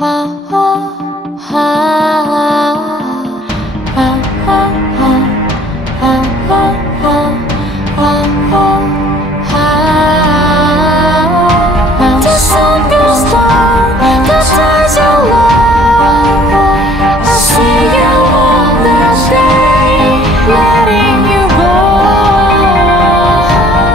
ha ha ha.